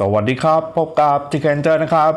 สวัสดีครับ พบกับจิเคนเจอร์นะครับ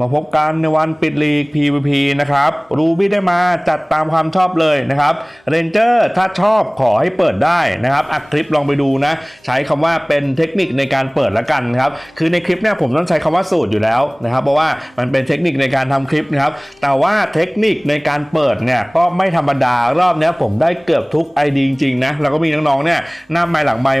มาพบกันในวันปิดลีก PVP นะครับรูบี้ได้มาจัดตามความชอบเลยนะครับเรนเจอร์ถ้าชอบขอให้เปิดได้นะครับอัดคลิปลองไปดูนะ ใช้คำว่าเป็นเทคนิคในการเปิดละกันครับคือในคลิปเนี่ยผมต้องใช้คำว่าสูตรอยู่แล้วนะครับเพราะว่ามันเป็นเทคนิคในการทำคลิปนะครับแต่ว่าเทคนิคในการเปิดเนี่ยก็ไม่ธรรมดารอบนี้ผมได้เกือบทุก ID จริงๆนะแล้วก็มีน้องๆเนี่ยหน้าไมค์หลังไมค์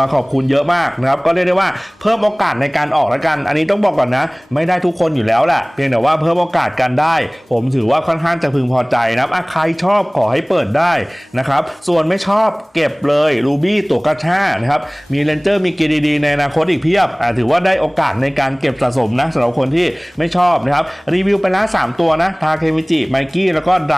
มาขอบคุณเยอะมากนะครับก็เรียกได้ว่าเพิ่มโอกาสในการออกละกัน อันนี้ต้องบอกก่อนนะ ไม่ได้ทุกคนอยู่แล้วแหละเพียงแต่ว่าเพิ่มโอกาสกันได้ ผมถือว่าค่อนข้างจะพึงพอใจนะครับใครชอบขอให้เปิดได้นะครับ ส่วนไม่ชอบเก็บเลยรูบี้ตัวกระชานะครับ มีเลนเจอร์มีกีดีๆในอนาคตอีกเพียบถือว่าได้โอกาสในการเก็บสะสมนะสำหรับคนที่ไม่ชอบนะครับ รีวิวไปแล้ว3ตัวนะทาเคมิจิไมกี้แล้วก็ด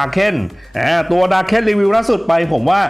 าเคนตัวดาเคนรีวิวล่าสุดไปผมว่า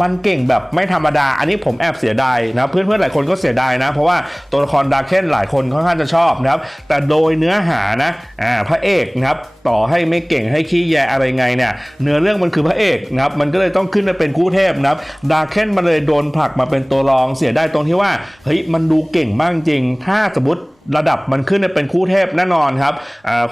มันเก่งแบบไม่ธรรมดา อันนี้ผมแอบเสียดายนะเพื่อนๆหลายคนก็เสียดายนะ เพราะว่าตัวละครดาร์เคนหลายคนค่อนข้างจะชอบนะครับ แต่โดยเนื้อหานะอ่าพระเอกนะครับต่อให้ไม่เก่งให้ขี้แยอะไรไงเนี่ยเนื้อเรื่องมันคือพระเอกนะครับมันก็เลยต้องขึ้นมาเป็นคู่เทพนะครับดาร์เคนมันเลยโดนผลักมาเป็นตัวรองเสียได้ตรงที่ว่าเฮ้ยมันดูเก่งมากจริง ถ้าสมมติ ระดับมันขึ้นเป็นคู่เทพแน่นอนครับ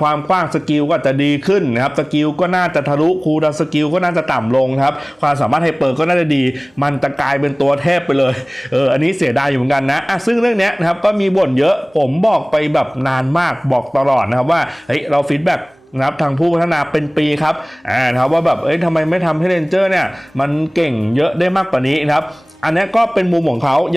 ความกว้างสกิลก็จะดีขึ้นนะครับสกิลก็น่าจะทะลุคูดาสกิลก็น่าจะต่ำลงครับความสามารถไฮเปอร์ก็น่าจะดี มันจะกลายเป็นตัวเทพไปเลยเอออันนี้เสียดายอยู่เหมือนกันนะอะซึ่งเรื่องเนี้ยนะครับก็มีบ่นเยอะผมบอกไปแบบนานมากบอกตลอดนะครับว่าเฮ้ยเราฟีดแบ็กนะครับทางผู้พัฒนาเป็นปีครับอ่านะครับว่าแบบเอ้ยทำไมไม่ทำให้เรนเจอร์เนี่ยมันเก่งเยอะได้มากกว่านี้นะครับ อันนี้ก็เป็นมุมของเขาอ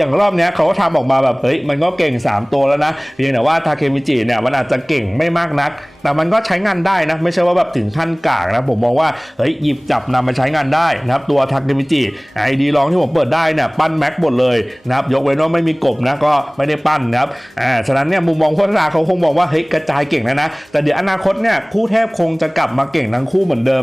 ย่างรอบนี้เขาก็ทำออกมาแบบเฮ้ยมันก็เก่ง 3 ตัวแล้วนะเพียงแต่ว่าทาเคมิจิเนี่ยมันอาจจะเก่งไม่มากนัก แต่มันก็ใช้งานได้นะไม่ใช่ว่าแบบถึงขั้นกากนะผมมองว่าเฮ้ยหยิบจับนำมาใช้งานได้นะครับตัวทาเคมิจิไอดีลองที่ผมเปิดได้เนี่ยปั้นแม็กหมดเลยนะครับยกเว้นว่าไม่มีกบนะก็ไม่ได้ปั้นนะครับอ่าฉะนั้นเนี่ยมุมมองพัฒนาเขาคงมองว่าเฮ้ยกระจายเก่งแล้วนะ แต่เดี๋ยวอนาคตเนี่ยคู่เทพคงจะกลับมาเก่งทั้งคู่เหมือนเดิม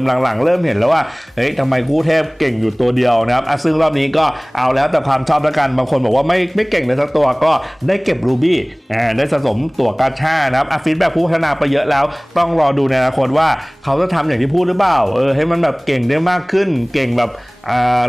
หลังๆ เริ่มเห็นแล้วว่าเฮ้ยทำไมคู่เทพเก่งอยู่ตัวเดียวนะครับอะซึ่งรอบนี้ก็เอาแล้วแต่ความชอบแล้วกันบางคนบอกว่าไม่ไม่เก่งเลยสักตัวก็ได้เก็บรูบี้อ่าได้สะสมตัวกาชานะครับอะฟีดแบ็ผู้พัฒนาไปเยอะแล้วต้องรอดูในอนาคตว่าเขาจะทำอย่างที่พูดหรือเปล่าเออให้มันแบบเก่งได้มากขึ้น เก่งแบบ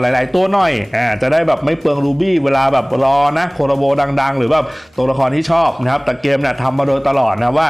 หลาย ๆ ตัวหน่อยอ่าจะได้แบบไม่เปลืองรูบี้เวลาแบบรอนะโคโรโบดัง ๆ หรือแบบตัวละครที่ชอบนะครับ แต่เกมเนี่ยทำมาโดยตลอดนะว่า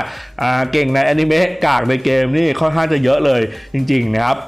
เก่งในแอนิเมะกากในเกมนี่ค่อนข้างจะเยอะเลยจริง ๆ นะครับ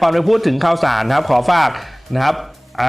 ก่อนไปพูดถึงข่าวสารนะครับขอฝากนะครับ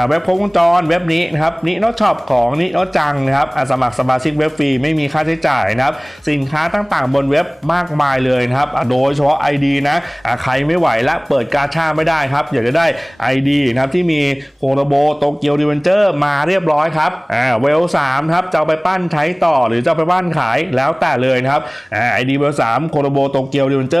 เว็บครบวงจรเว็บนี้นะครับนิโนช็อปของนิโนจังนะครับสมัครสมาชิกเว็บฟรีไม่มีค่าใช้จ่ายนะครับสินค้าต่างๆ บนเว็บมากมายเลยนะครับโดยเฉพาะ ID นะอะใครไม่ไหวและเปิดกาชาไม่ได้ครับอยากจะได้ ID นะครับที่มีโคโรโบโตเกียวดิเวนเจอร์มาเรียบร้อยครับอ่าเวลสามครับจะเอาไปปั้นใช้ต่อหรือจะเอาไปปั้นขายแล้วแต่เลยนะครับไอ่า ID เวลสามโคโรโบโตเกียวดิเวนเจอ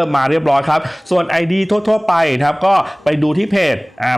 ร์มาเรียบร้อยครับส่วน ID ทั่วๆไปนะครับก็ไปดูที่เพจ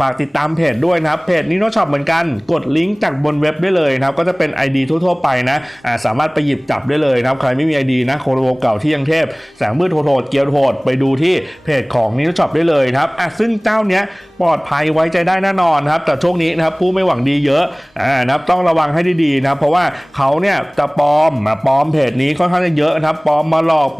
ฝากติดตามเพจด้วยนะครับเพจนิโนช็อปเหมือนกัน กดลิงก์จากบนเว็บได้เลยนะครับก็จะเป็น ID ทั่วๆไปนะอ่าสามารถไปหยิบจับได้เลยนะครับใครไม่มี ID นะโคโรโเก่าที่ยังเทพแสงมืดโหดเกียร์โหดไปดูที่เพจของนิโนช็อปได้เลยนะครับอะซึ่งเจ้าเนี้ยปลอดภัยไว้ใจได้แน่นอนครับแต่ช่วงนี้นะครับผู้ไม่หวังดีเยอะอ่านะครับต้องระวังให้ดีๆนะครับเพราะว่าเขาเนี่ยจะปลอมมาปลอมเพจนี้ค่อนข้างจะเยอะนะครับปลอมมาหลอก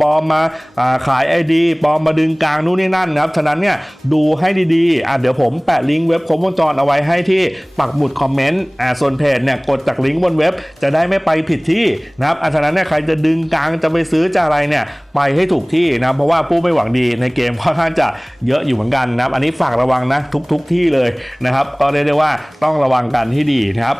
ปลอมมาอ่าขาย ID ปลอมมาดึงกลางนู่นนี่นั่นนะครับฉะนั้นเนี่ยดูให้ดีๆอะเดี๋ยวผมแปะลิงก์เว็บครบวงจรเอาไว้ให้ที่ปักหมุดคอมเมนต์อ่าส่วนเพจเนี่ยกดจากลิงก์บนเว็บจะได้ไม่ไปผิดที่นะครับอะฉะนั้นเนี่ยใครจะดึงกลางจะไปซื้อจะอะไรเนี่ยไปให้ถูกที่นะเพราะว่าผู้ไม่หวังดีในเกมค่อนข้างจะเยอะอยู่เหมือนกันนะครับอันนี้ฝากระวังนะทุกๆที่เลยนะครับก็เรียกได้ว่าต้องระวังกันที่ดีนะครับ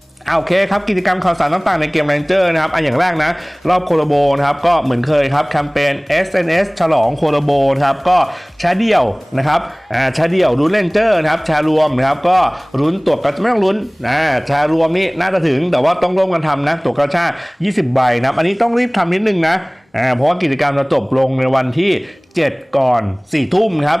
อะโอเคครับกิจกรรมข่าวสารต่างๆในเกม Ranger นะครับอันอย่างแรกนะรอบโคโลโบนะครับก็เหมือนเคยครับแคมเปญ SNS ฉลองโคโลโบนะครับก็แชร์เดี่ยวนะครับอ่าแชร์เดี่ยวรุ้นเลนเจอร์นะครับแชร์รวมนะครับก็รุ้นตัวกระไม่ต้องรุ้นอ่าแชร์รวมนี่น่าจะถึงแต่ว่าต้องร่วมกันทำนะตัวกระชา20 ใบนะครับอันนี้ต้องรีบทำนิดนึงนะอ่าเพราะว่ากิจกรรมจะจบลงในวันที่ 7 ก่อน 4 ทุ่มครับ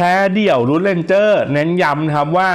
แชร์เดี่ยวรุ้นเลนเจอร์เน้นย้ำนะครับว่า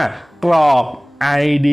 กรอก ID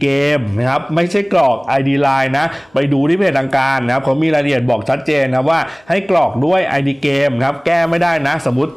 เกมนะครับไม่ใช่กรอก ID Line นะ ไปดูที่เพจทางการนะครับเขามีรายละเอียดบอกชัดเจนนะว่าให้กรอกด้วย ID เกมนะครับแก้ไม่ได้นะ สมมติ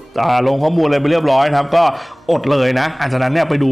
ลงข้อมูลอะไรไปเรียบร้อยนะครับ ก็อดเลยนะอันนั้นเนี่ยไปดู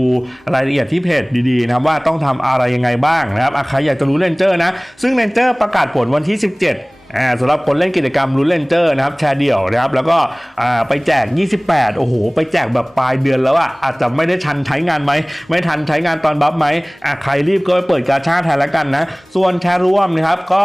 รายละเอียดที่เพจดีๆนะครับว่าต้องทำอะไรยังไงบ้างนะครับใครอยากจะรู้เลนเจอร์นะ ซึ่งเลนเจอร์ประกาศผลวันที่ 17 สำหรับคนเล่นกิจกรรมรุ่นเลนเจอร์นะครับแชร์เดี่ยวนะครับแล้วก็อ่าไปแจก 28 โอ้โห ไปแจกแบบปลายเดือนแล้วอะอาจจะไม่ได้ทันใช้งานไหม ไม่ทันใช้งานตอนบัฟไหมอะใครรีบก็ไปเปิดกาชาแทนแล้วกันนะ ส่วนแชร์ร่วมนะครับก็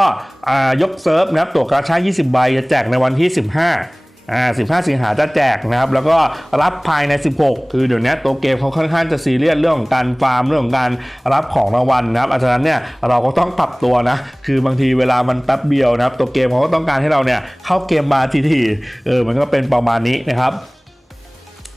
อ่ายกเซิร์ฟนะครับตัวกาชา 20 ใบจะแจกในวันที่ 15 อ่า15 สิงหาจะแจกนะครับ แล้วก็รับภายใน 16 คือเดี๋ยวนี้ตัวเกมเขาค่อนข้างจะซีเรียสเรื่องของการฟาร์มเรื่องของการรับของรางวัลนะครับอาจารย์เนี่ยเราก็ต้องปรับตัวนะ คือบางทีเวลามันแป๊บเดียวนะครับ ตัวเกมเขาก็ต้องการให้เราเนี่ยเข้าเกมมาทีๆเออมันก็เป็นประมาณนี้นะครับ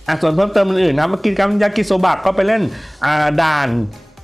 อะส่วนเพิ่มเติมอื่นๆนะครับมากินกรรมยากิโซบะก็ไปเล่นอ่าด่าน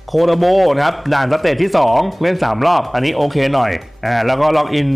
โคโรโบนะครับด่านสเตจที่ 2 เล่น 3 รอบ อันนี้โอเคหน่อยอ่าแล้วก็ล็อกอิน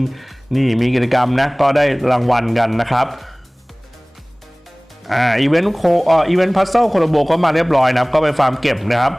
นี่มีกิจกรรมนะก็ได้รางวัลกันนะครับอ่าอีเวนต์โคอ่าอีเวนต์พัซเซิลโคโรโบก็มาเรียบร้อยนะครับ ก็ไปฟาร์มเก็บนะครับ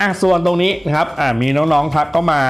อะส่วนตรงนี้นะครับอ่ามีน้องๆทักก็มา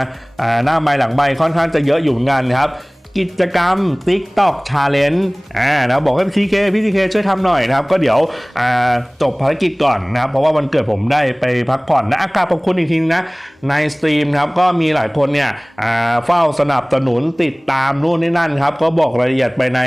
อ่าหน้าไม้หลังใบค่อนข้างจะเยอะอยู่เหมือนกันนะครับ กิจกรรม TikTok Challenge อ่านะบอกให้พี่เคพี่ทีเคช่วยทำหน่อยนะครับ ก็เดี๋ยวอ่าจบภารกิจก่อนนะครับ เพราะว่าวันเกิดผมได้ไปพักผ่อนนะอากาศขอบคุณอีกทีนะในสตรีมครับก็มีหลายคนเนี่ยอ่าเฝ้าสนับสนุนติดตามนู่นนี่นั่นครับ ก็บอกรายละเอียดไปใน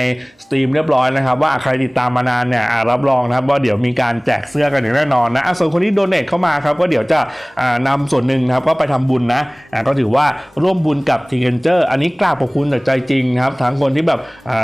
สตรีมเรียบร้อยนะครับ ว่าใครติดตามมานานเนี่ยรับรองนะครับว่าเดี๋ยวมีการแจกเสื้อกันอย่างแน่นอนนะะส่วนคนที่โดเนทเข้ามาครับก็เดี๋ยวจะอ่านำส่วนหนึ่งนะครับก็ไปทำบุญนะก็ถือว่าร่วมบุญกับทีเกนเจอร์อันนี้กราบขอบคุณจากใจจริงงครับทั้งคนที่แบบ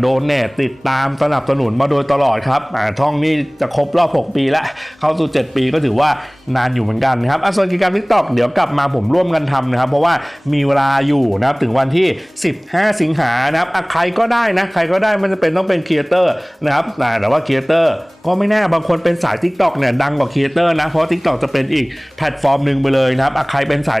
โดเนทติดตามสนับสนุนมาโดยตลอดครับอ่าช่องนี้จะครบรอบ 6 ปีแล้วเข้าสู่ 7 ปีก็ถือว่านานอยู่เหมือนกันนะครับอะส่วนกิจกรรมทิกตอกเดี๋ยวกลับมาผมร่วมกันทำนะครับ เพราะว่ามีเวลาอยู่นะครับถึงวันที่ 15 สิงหานะครับอะใครก็ได้นะใครก็ได้มันจะเป็นต้องเป็นครีเอเตอร์นะครับแต่ว่าครีเอเตอร์ก็ไม่แน่บางคนเป็นสาย Tik t o อกเนี่ยดังกว่าครีเอเตอร์นะเพราะ Tik t o อกจะเป็นอีกแพลตฟอร์มหนึ่งไปเลยนะครับใครเป็นสาย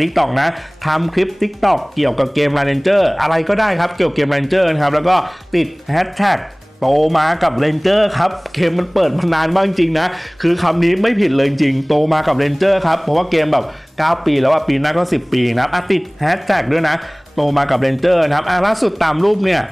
Tik t o อกนะทำคลิป Tik t o อกเกี่ยวกับเกม r a n g e r อะไรก็ได้ครับเกี่ยวกับเกม r a n g e r นะครับแล้วก็ติดแฮชแท็ก โตมากับเรนเจอร์ครับเกมมันเปิดมานานมากจริงนะ คือคำนี้ไม่ผิดเลยจริง โตมากับเรนเจอร์ครับ เพราะว่าเกมแบบ 9 ปีแล้วว่าปีหน้าก็ 10 ปีนะครับอะติดแฮชแท็กด้วยนะ โตมากับเรนเจอร์นะครับอะล่าสุดตามรูปเนี่ย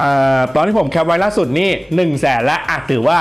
อตอนที่ผมแคปไว้ล่าสุดนี่1นึ่งแสนและอะถือว่า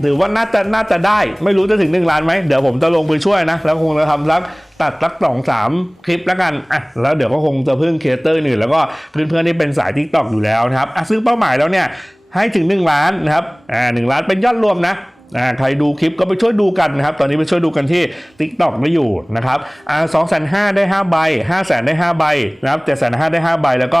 ถือว่าน่าจะน่าจะได้ไม่รู้จะถึง 1 ล้านไหมเดี๋ยวผมจะลงไปช่วยนะ แล้วคงจะทำสักตัดสักสองสามคลิปแล้วกันอะแล้วเดี๋ยวก็คงจะพึ่งเอเตอร์อื่นแล้วก็เพื่อนๆที่เป็นสาย t ิ k t o k อยู่แล้วนะครับอะซึ่งเป้าหมายแล้วเนี่ย ให้ถึง 1 ล้านนะครับอ่าหล้านเป็นยอดรวมนะอ่าใครดูคลิปก็ไปช่วยดูกันนะครับ ตอนนี้ไปช่วยดูกันที่ TikTok ไม่อยู่นะครับอ่าสองแสนห้าได้ 5 ใบ5 0 0แสนได้ 5 ใบนะครับเจ็ดแสนห้าได้ 5 ใบ แล้วก็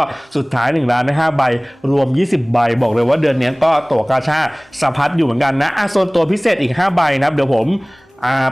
สุดท้าย 1 ล้านได้ 5 ใบ รวม 20 ใบ บอกเลยว่าเดือนนี้ก็ตัวกาชาสะพัดอยู่เหมือนกันนะอ่าส่วนตัวพิเศษอีก 5 ใบนะครับ เดี๋ยวผม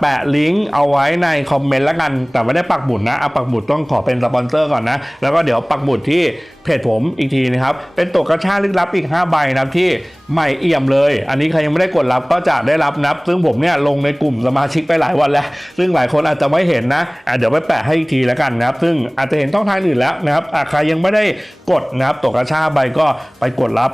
แปะลิงก์เอาไว้ในคอมเมนต์แล้วกัน แต่ไม่ได้ปักหมุดนะเอาปักหมุดต้องขอเป็นสปอนเซอร์ก่อนนะ แล้วก็เดี๋ยวปักหมุดที่เพจผมอีกทีนะครับ เป็นตัวกระชาลึกลับอีก 5 ใบนะครับที่ใหม่เอี่ยมเลย อันนี้ใครยังไม่ได้กดรับก็จะได้รับนับ ซึ่งผมเนี่ยลงในกลุ่มสมาชิกไปหลายวันแล้ว ซึ่งหลายคนอาจจะไม่เห็นนะะเดี๋ยวไปแปะให้อีกทีแล้วกันนะครับ ซึ่งอาจจะเห็นช่องทางอื่นแล้วนะครับใครยังไม่ได้กดนะครับตัวกระชาใบก็ไปกดรับ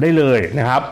ได้เลยนะครับ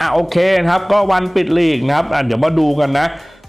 อะโอเคนะครับก็วันปิดลีกนะครับอะเดี๋ยวมาดูกันนะ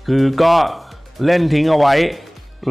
คือก็เล่นทิ้งเอาไว้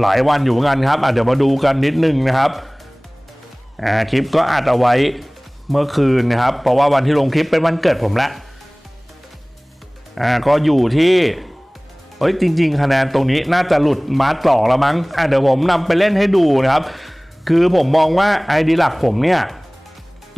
หลายวันอยู่เหมือนกันครับอะเดี๋ยวมาดูกันนิดนึงนะครับอ่าคลิปก็อัดเอาไว้เมื่อคืนนะครับ เพราะว่าวันที่ลงคลิปเป็นวันเกิดผมละอ่าก็อยู่ที่เฮ้ยจริง ๆ คะแนนตรงนี้น่าจะหลุดมาร์สองแล้วมั้งอะเดี๋ยวผมนำไปเล่นให้ดูนะครับ คือผมมองว่าไอดีหลักผมเนี่ย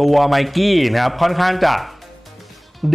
ตัวไมกี้นะครับค่อนข้างจะ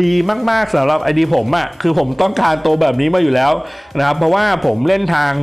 ดีมากๆสำหรับไอดีผมอะ่ะคือผมต้องการตัวแบบนี้มาอยู่แล้วนะครับ เพราะว่าผมเล่นทาง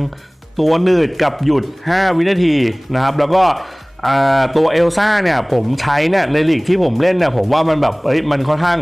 ตัวหนืดกับหยุด 5 วินาทีนะครับ แล้วก็ตัวเอลซ่าเนี่ยผมใช้เนี่ยในลีกที่ผมเล่นเนี่ยผมว่ามันแบบเอ้ยมันค่อนข้าง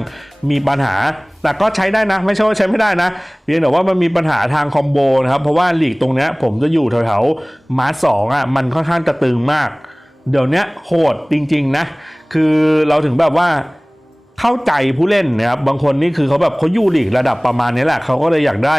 มีปัญหา แต่ก็ใช้ได้นะ ไม่ใช่ว่าใช้ไม่ได้นะเพียงแต่ว่ามันมีปัญหาทางคอมโบนะครับ เพราะว่าลีกตรงเนี้ยผมจะอยู่แถวๆมาร์สองอะมันค่อนข้างจะตึงมาก เดี๋ยวนี้โหดจริงๆนะ คือเราถึงแบบว่า เข้าใจผู้เล่นนะครับบางคนนี่คือเขาแบบเขาอยู่ลีกระดับประมาณนี้แหละเขาก็เลยอยากได้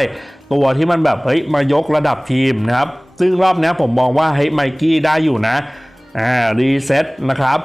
ตัวที่มันแบบเฮ้ยมายกระดับทีมนะครับ ซึ่งรอบนี้ผมมองว่าเฮ้ยไมกี้ได้อยู่นะอ่ารีเซ็ตนะครับ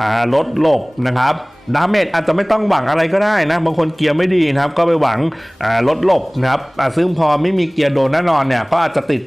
อ่าลดหลบนะครับดาเมจอาจจะไม่ต้องหวังอะไรก็ได้นะ บางคนเกียร์ไม่ดีนะครับ ก็ไปหวังอ่าลดหลบนะครับอ่าซึ่งพอไม่มีเกียร์โดนแน่นอนเนี่ย ก็อาจจะติด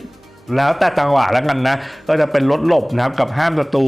แล้วแต่จังหวะแล้วกันนะ ก็จะเป็นลดหลบนะครับกับห้ามศัตรู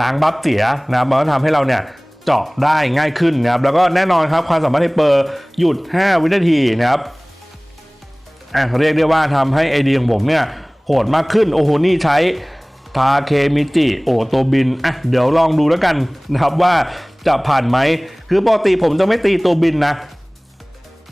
ล้างบัฟเสียนะครับมันก็ทำให้เราเนี่ย เจาะได้ง่ายขึ้นนะครับแล้วก็แน่นอนครับความสามารถไฮเปอร์หยุด 5 วินาทีนะครับอะเรียกได้ว่าทำให้ไอเดียของผมเนี่ยโหดมากขึ้นโอ้โหนี่ใช้ทาเคมิจิโอตัวบินอะเดี๋ยวลองดูแล้วกันนะครับว่าจะผ่านไหมคือปกติผมจะไม่ตีตัวบินนะ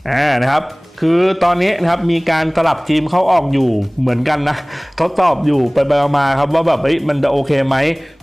อ่านะครับ คือตอนนี้นะครับมีการสลับทีมเข้าออกอยู่เหมือนกันนะ ทดสอบอยู่ไปไปมาครับว่าแบบเอ้ยมันจะโอเคไหม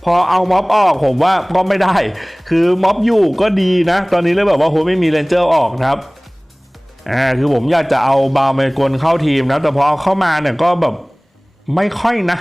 พอเอาม็อบออกผมว่าก็ไม่ได้ คือม็อบอยู่ก็ดีนะ ตอนนี้เลยแบบว่าโหไม่มีเรนเจอร์ออกนะครับอ่าคือผมอยากจะเอาบาวเมกลเข้าทีมนะ แต่พอเอาเข้ามาเนี่ยก็แบบไม่ค่อยนะ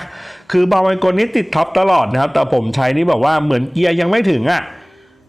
คือบาวเมกลนี่ติดท็อปตลอดนะครับ แต่ผมใช้นี่แบบว่าเหมือนเกียร์ยังไม่ถึงอะ่ะ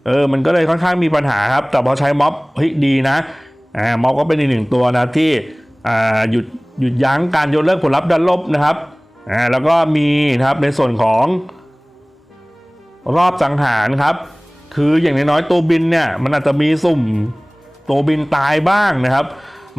เออ มันก็เลยค่อนข้างมีปัญหาครับ แต่พอใช้ม็อบเฮ้ยดีนะ อ่าม็อบก็เป็นอีกหนึ่งตัวนะที่อ่าหยุดหยุดยั้งการยกเลิกผลลัพธ์ดันลบนะครับอ่าแล้วก็มีนะครับในส่วนของรอบสังหารครับ คืออย่างน้อยๆตัวบินเนี่ยมันอาจจะมีสุ่มตัวบินตายบ้างนะครับ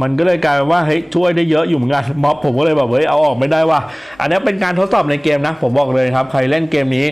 มันก็เลยกลายเป็นว่าเฮ้ยช่วยได้เยอะอยู่เหมือนกันม็อบผมก็เลยแบบเฮ้ยเอาออกไม่ได้ว่า อันนี้เป็นการทดสอบในเกมนะ ผมบอกเลยครับ ใครเล่นเกมนี้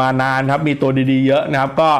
มานานครับมีตัวดีๆเยอะนะครับ ก็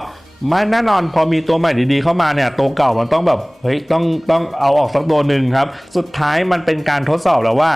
ไม่แน่นอนพอมีตัวใหม่ดีๆเข้ามาเนี่ยตัวเก่ามันต้องแบบเฮ้ยต้องต้องเอาออกสักตัวหนึ่งครับ สุดท้ายมันเป็นการทดสอบแล้วว่า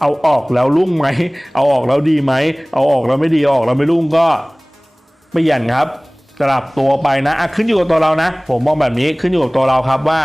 เอาออกแล้วรุ่งไหมเอาออกแล้วดีไหมเอาออกแล้วไม่ดีออกแล้วไม่รุ่งก็เปลี่ยนครับสลับตัวไปนะอะขึ้นอยู่กับตัวเรานะ ผมมองแบบนี้ขึ้นอยู่กับตัวเราครับว่า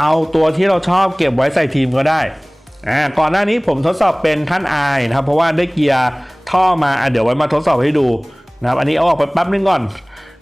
เอาตัวที่เราชอบเก็บไว้ใส่ทีมก็ได้อ่าก่อนหน้านี้ผมทดสอบเป็นท่านอนะครับเพราะว่าได้เกียร์ท่อมาอะเดี๋ยวไว้มาทดสอบให้ดูนะครับอันนี้เอาออกไปแป๊บนึงก่อน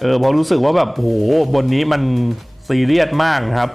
เออพอรู้สึกว่าแบบโหบนนี้มันซีเรียสมากนะครับ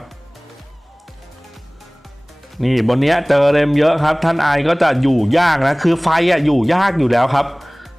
นี่บนนี้เจอเรมเยอะครับ ท่านไอก็จะอยู่ยากนะ คือไฟอะอยู่ยากอยู่แล้วครับ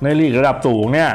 ในลีกระดับสูงเนี่ย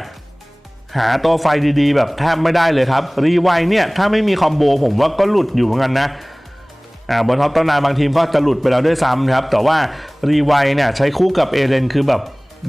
หาตัวไฟดีๆ แบบแทบไม่ได้เลยครับ รีไวเนี่ย ถ้าไม่มีคอมโบผมว่าก็หลุดอยู่เหมือนกันนะอ่าบนท็อปต้นนานบางทีมก็จะหลุดไปแล้วด้วยซ้ำครับ แต่ว่ารีไวเนี่ยใช้คู่กับเอเรนคือแบบ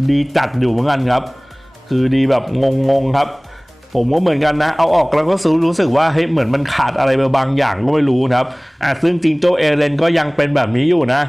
ดีจัดอยู่เหมือนกันครับ คือดีแบบงงๆครับ ผมก็เหมือนกันนะ เอาออกแล้วก็รู้สึกว่าเฮ้ยเหมือนมันขาดอะไรไปบางอย่างก็ไม่รู้นะครับอ่าซึ่งจิงโจ้เอเรนก็ยังเป็นแบบนี้อยู่นะ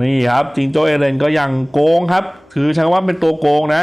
นี่ครับจิงโจ้เอเรนก็ยังโกงครับคือใช้คำว่าเป็นตัวโกงนะ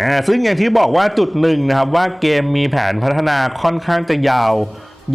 อ่าซึ่งอย่างที่บอกว่าจุดหนึ่งนะครับว่าเกมมีแผนพัฒนาค่อนข้างจะยาว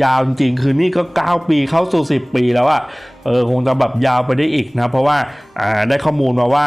ยาวจริงคือนี่ก็ 9 ปีเข้าสู่ 10 ปีแล้วอะเออคงจะแบบยาวไปได้อีกนะเพราะว่าอ่าได้ข้อมูลมาว่า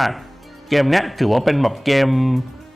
เกมเนี้ยถือว่าเป็นแบบเกม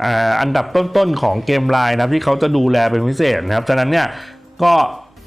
อ่าอันดับต้นๆของเกมไลน์นะครับที่เขาจะดูแลเป็นพิเศษนะครับฉะนั้นเนี่ยก็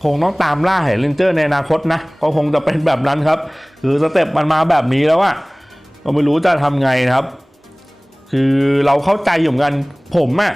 คงต้องตามล่าเหรนเจอร์ในอนาคตนะก็คงจะเป็นแบบนั้นครับ คือสเต็ปมันมาแบบนี้แล้วอะก็ไม่รู้จะทำไงนะครับ คือเราเข้าใจอยู่เหมือนกันผมอะ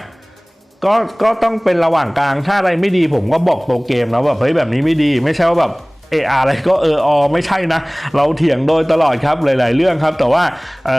ก็ก็ต้องเป็นระหว่างกลางถ้าอะไรไม่ดีผมก็บอกตัวเกมแล้วแบบเฮ้ยแบบนี้ไม่ดี ไม่ใช่ว่าแบบ เอออะไรก็เอออไม่ใช่นะ เราเถียงโดยตลอดครับหลาย ๆ เรื่องครับ แต่ว่า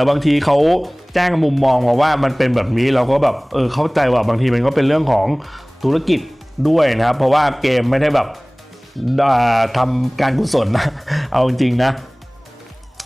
บางทีเขาแจ้งมุมมองมาว่ามันเป็นแบบนี้เราก็แบบเออเข้าใจว่าบางทีมันก็เป็นเรื่องของธุรกิจด้วยนะครับ เพราะว่าเกมไม่ได้แบบอ่าทำการกุศลนะเอาจริงๆนะ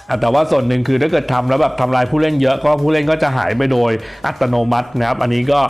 อะแต่ว่าส่วนหนึ่งคือถ้าเกิดทำแล้วแบบทำลายผู้เล่นเยอะก็ผู้เล่นก็จะหายไปโดยอัตโนมัตินะครับ อันนี้ก็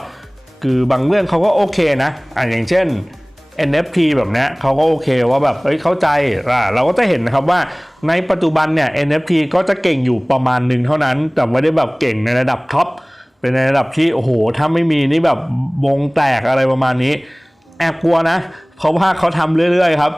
คือบางเรื่องเขาก็โอเคนะอะอย่างเช่น NFT แบบนี้เขาก็โอเคว่าแบบเอ้ยเข้าใจอะเราก็จะเห็นนะครับว่าในปัจจุบันเนี่ย NFT ก็จะเก่งอยู่ประมาณหนึ่งเท่านั้น แต่ไม่ได้แบบเก่งในระดับท็อปเป็นในระดับที่โอ้โหถ้าไม่มีนี่แบบวงแตกอะไรประมาณนี้ แอบกลัวนะ เพราะว่าเขาทำเรื่อยๆครับ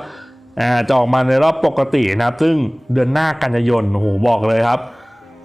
อ่าจะออกมาในรอบปกตินะครับ ซึ่งเดือนหน้ากันยายนโอ้โหบอกเลยครับ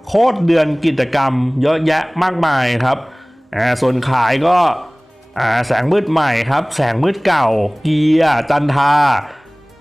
โคตรเดือนกิจกรรมเยอะแยะมากมายครับอ่าส่วนขายก็ แสงมืดใหม่ครับ แสงมืดเก่า เกียร์จันทา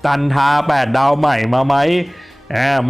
จันทา 8 ดาวใหม่มาไหม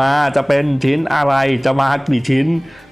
มาจะเป็นชิ้นอะไรจะมากี่ชิ้น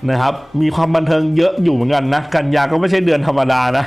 นะครับ มีความบันเทิงเยอะอยู่เหมือนกันนะ กันยาก็ไม่ใช่เดือนธรรมดานะ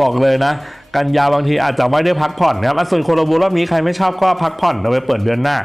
บอกเลยนะ กันยาบางทีอาจจะไม่ได้พักผ่อนนะครับส่วนโคโลบูรอบนี้ใครไม่ชอบก็พักผ่อนเราไปเปิดเดือนหน้า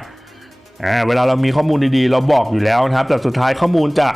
เวลาเรามีข้อมูลดีๆ เราบอกอยู่แล้วนะครับ แต่สุดท้ายข้อมูลจะ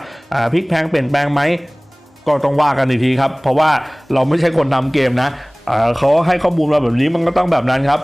พลิกแพลงเปลี่ยนแปลงไหม ก็ต้องว่ากันอีกทีครับ เพราะว่าเราไม่ใช่คนทำเกมนะเขาให้ข้อมูลมาแบบนี้มันก็ต้องแบบนั้นครับ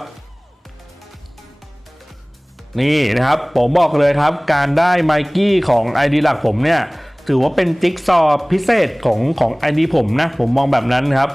นี่นะครับ ผมบอกเลยครับ การได้ไมกี้ของ ID หลักผมเนี่ย ถือว่าเป็นจิ๊กซอพิเศษของของ ID ผมนะ ผมมองแบบนั้นครับ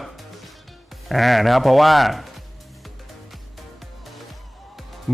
อ่านะครับ เพราะว่า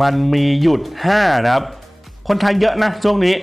มันมีหยุด 5 นะครับ คนไทยเยอะนะช่วงนี้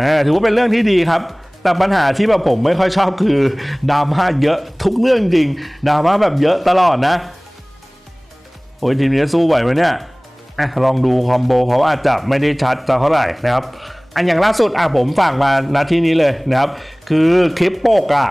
อ่าถือว่าเป็นเรื่องที่ดีครับ แต่ปัญหาที่แบบผมไม่ค่อยชอบคือดราม่าเยอะทุกเรื่องจริงดราม่าแบบเยอะตลอดนะ โอ้ยทีมนี้สู้ไหวไหมเนี่ยอะลองดูคอมโบเขาอาจจะไม่ได้ชัดจะเท่าไหร่นะครับ อันอย่างล่าสุดอะผมฝากมาณที่นี้เลยนะครับ คือคลิปโปกอะ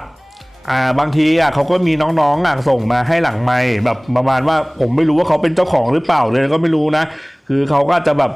อ่าบางทีอะเขาก็มีน้องๆอะส่งมาให้หลังไมค์แบบประมาณว่าผมไม่รู้ว่าเขาเป็นเจ้าของหรือเปล่าเลยก็ไม่รู้นะ คือเขาก็จะแบบ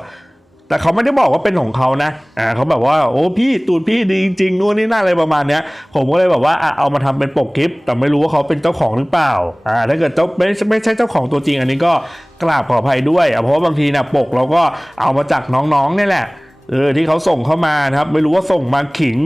แต่เขาไม่ได้บอกว่าเป็นของเขานะอ่าเขาแบบว่าโอ้พี่ตูดพี่ดีจริงๆนู่นนี่นั่นอะไรประมาณเนี้ย ผมก็เลยแบบว่าอะเอามาทำเป็นปกคลิป แต่ไม่รู้ว่าเขาเป็นเจ้าของหรือเปล่าอ่าถ้าเกิดเจ้าไม่ไม่ใช่เจ้าของตัวจริง อันนี้ก็กราบขออภัยด้วยเพราะว่าบางทีนะปกเราก็เอามาจากน้องๆเนี่ยแหละเออที่เขาส่งเข้ามานะครับ ไม่รู้ว่าส่งมาขิง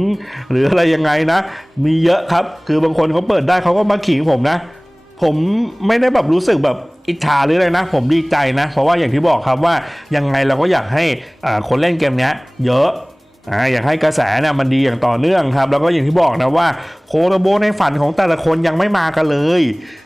หรืออะไรยังไงนะ มีเยอะครับ คือบางคนเขาเปิดได้เขาก็มาขิงผมนะ ผมไม่ได้แบบรู้สึกแบบ อิจฉาหรืออะไรนะ ผมดีใจนะ เพราะว่าอย่างที่บอกครับว่ายังไงเราก็อยากให้คนเล่นเกมนี้เยอะอยากให้กระแสเนี่ยมันดีอย่างต่อเนื่องครับ แล้วก็อย่างที่บอกนะว่าโคโรโบในฝันของแต่ละคนยังไม่มากันเลย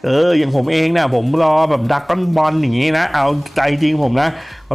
เออ อย่างผมเองเนี่ยผมรอแบบดักก้อนบอลอย่างนี้นะ เอาใจจริงผมนะ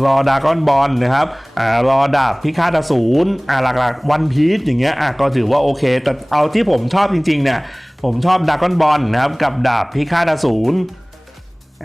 รอดากอนบอลนะครับอ่ารอดาบพิฆาตอสูรอ่าหลักๆวันพีชอย่างเงี้ยอะก็ถือว่าโอเค แต่เอาที่ผมชอบจริงๆเนี่ยผมชอบดากอนบอลนะครับกับดาบพิฆาตอสูร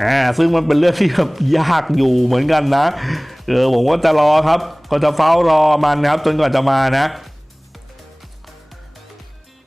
อ่าซึ่งมันเป็นเรื่องที่แบบยากอยู่เหมือนกันนะ เออผมก็จะรอครับ ก็จะเฝ้ารอมันนะครับจนกว่าจะมานะ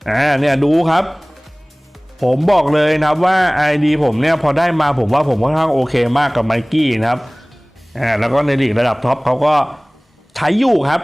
อ่าเนี่ยดูครับ ผมบอกเลยนะครับว่า ID ผมเนี่ยพอได้มาผมว่าผมค่อนข้างโอเคมากกับไมกี้นะครับอ่าแล้วก็ในลีกระดับท็อปเขาก็ใช้อยู่ครับ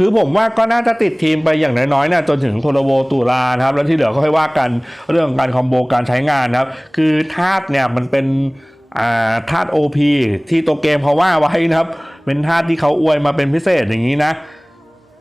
คือผมว่าก็น่าจะติดทีมไปอย่างน้อยๆเนี่ยจนถึงโทรโวตุลานะครับ แล้วที่เหลือก็ค่อยว่ากันเรื่องการคอมโบการใช้งานนะครับ คือธาตุเนี่ยมันเป็นธาตุ OP ที่ตัวเกมเขาว่าไว้นะครับ เป็นธาตุที่เขาอวยมาเป็นพิเศษอย่างนี้นะ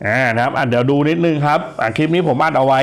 อ่านะครับอะเดี๋ยวดูนิดนึงครับอะคลิปนี้ผมอัดเอาไว้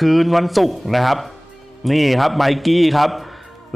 คืนวันศุกร์นะครับ นี่ครับไมกี้ครับ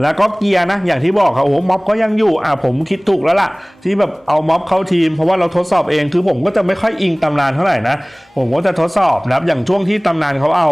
แล้วก็เกียร์นะ อย่างที่บอกครับโอ้โหม็อบก็ยังอยู่ อะผมคิดถูกแล้วล่ะ ที่แบบเอาม็อบเข้าทีม เพราะว่าเราทดสอบเอง คือผมก็จะไม่ค่อยอิงตำนานเท่าไหร่นะ ผมก็จะทดสอบนะครับ อย่างช่วงที่ตำนานเขาเอา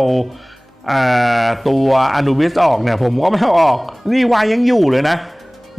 อ่าตัวอนูบิสออกเนี่ย ผมก็ไม่เอาออก นี่วายยังอยู่เลยนะ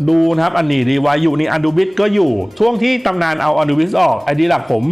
ดูนะครับ อันนี้ดีวายอยู่นี่อันดูบิสก็อยู่ ช่วงที่ตำนานเอาอันดูบิสออก ไอดีหลักผม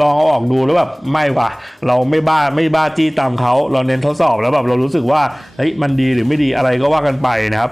ลองเอาออกดูแล้วแบบไม่ว่ะ เราไม่บ้าไม่บ้าจี้ตามเขา เราเน้นทดสอบแล้วแบบเรารู้สึกว่า เฮ้ย มันดีหรือไม่ดีอะไรก็ว่ากันไปนะครับ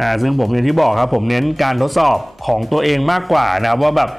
อ่าซึ่งผมอย่างที่บอกครับผมเน้นการทดสอบของตัวเองมากกว่านะครับว่าแบบ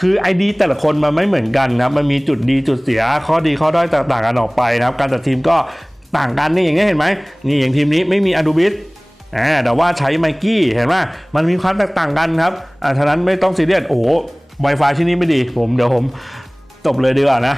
คือ ID แต่ละคนมันไม่เหมือนกันนะครับมันมีจุดดีจุดเสียข้อดีข้อด้อยต่างกันออกไปนะครับ การจัดทีมก็ต่างกันนี่อย่างนี้เห็นไหมนี่อย่างทีมนี้ไม่มีอดูบิสอ่าแต่ว่าใช้ไมกี้เห็นไหมมันมีความแตกต่างกันครับอ่าฉะนั้นไม่ต้องซีเรียสโอ้โห Wi-Fi ที่นี่ไม่ดี ผมเดี๋ยวผมจบเลยดีกว่านะ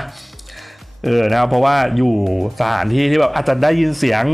เออนะครับเพราะว่าอยู่สถานที่ที่แบบอาจจะได้ยินเสียง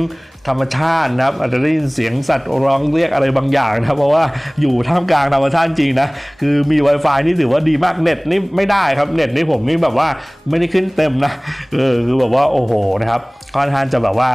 ธรรมชาตินะครับอาจจะได้ยินเสียงสัตว์ร้องเรียกอะไรบางอย่างนะครับเพราะว่าอยู่ท่ามกลางธรรมชาติจริงนะคือมี Wi-Fi นี่ถือว่าดีมากเน็ตนี่ไม่ได้ครับเน็ตนี่ผมนี่แบบว่าไม่ได้ขึ้นเต็มนะเออคือแบบว่าโอ้โหนะครับค่อนข้างจะแบบว่า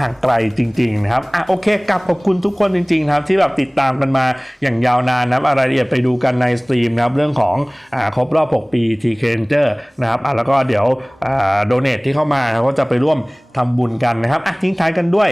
ห่างไกลจริงๆนะครับอะโอเคกลับขอบคุณทุกคนจริงๆนะครับที่แบบติดตามกันมาอย่างยาวนานนะครับอะไรายละเอียดไปดูกันในสตรีมนะครับเรื่องของอ่าครบรอบ 6 ปี TK Ranger นะครับอะแล้วก็เดี๋ยวโดเนทที่เข้ามาเขาก็จะไปร่วมทำบุญกันนะครับอะทิ้งท้ายกันด้วย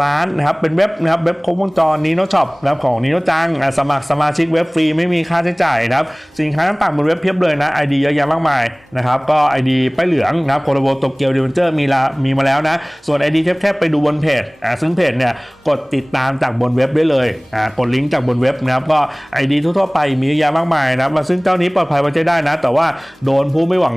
ร้านนะครับเป็นเว็บนะครับเว็บครบวงจรนีโนช็อปนะครับของนีโนจังสมัครสมาชิกเว็บฟรีไม่มีค่าใช้จ่ายนะครับสินค้าต่างๆบนเว็บเพียบเลยนะ ID เยอะแยะมากมายนะครับก็ ID ป้ายเหลืองนะครับโคโรโบโตเกียวเดิวเจอร์มีละมีมาแล้วนะ ส่วน ID แทบๆไปดูบนเพจอ่าซึ่งเพจเนี่ยกดติดตามจากบนเว็บได้เลยอ่ากดลิงก์จากบนเว็บนะครับก็ ID ทั่วๆไปมีเยอะแยะมากมายนะครับซึ่งเจ้านี้ปลอดภัยไว้ใจได้นะ แต่ว่าโดนผู้ไม่หวัง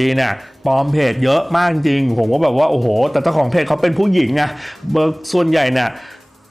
ดีเนี่ยปลอมเพจเยอะมากจริง ผมก็แบบว่าโอ้โห แต่เจ้าของเพจเขาเป็นผู้หญิงอะเบอร์ส่วนใหญ่เนี่ย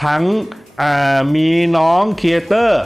ทั้งมีน้องครีเอเตอร์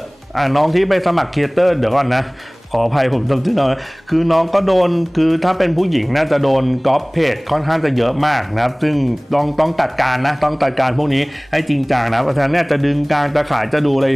น้องที่ไปสมัครครีเอเตอร์เดี๋ยวก่อนนะขออภัยผมจำชื่อน้องคือน้องก็โดนคือถ้าเป็นผู้หญิงน่าจะโดนก๊อปเพจค่อนข้างจะเยอะมากนะครับ ซึ่งต้องต้องจัดการนะ ต้องจัดการพวกนี้ให้จริงจังนะเพราะฉะนั้นเนี่ยจะดึงการจะขายจะดูอะไร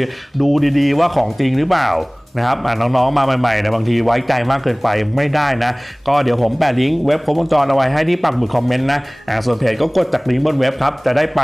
ดูดีๆ ว่าของจริงหรือเปล่า นะครับอะน้องๆมาใหม่ๆนะบางทีไว้ใจมากเกินไปไม่ได้นะ ก็เดี๋ยวผมแปะลิงก์เว็บครบวงจรเอาไว้ให้ที่ปักหมุดคอมเมนต์นะอ่าส่วนเพจก็กดจากลิงก์บนเว็บครับจะได้ไป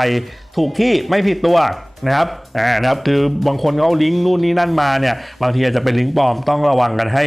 ถูกที่ไม่ผิดตัวนะครับอ่านะครับคือบางคนเขาลิงก์นู่นนี่นั่นมาเนี่ยบางทีอาจจะเป็นลิงก์ปลอมต้องระวังกันให้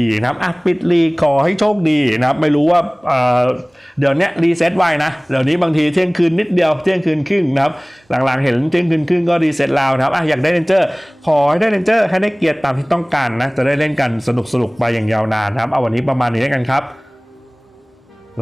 ดีๆนะครับอะปิดลีขอให้โชคดีนะครับไม่รู้ว่าเอ่อเดี๋ยวนี้รีเซ็ตไวนะเดี๋ยวนี้บางทีเที่ยงคืนนิดเดียวเที่ยงคืนครึ่งนะครับหลังๆเห็นเที่ยงคืนครึ่งก็รีเซ็ตแล้วนะครับอะอยากได้เลนเจอร์ขอให้ได้เลนเจอร์ให้ได้เกียรติตามที่ต้องการนะจะได้เล่นกันสนุกๆไปอย่างยาวนานนะครับเอาวันนี้ประมาณนี้แล้วกันครับ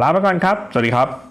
ลาไปก่อนครับ สวัสดีครับ